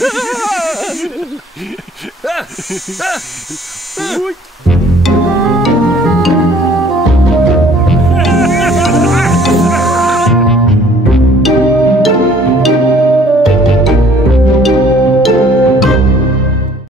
Ui.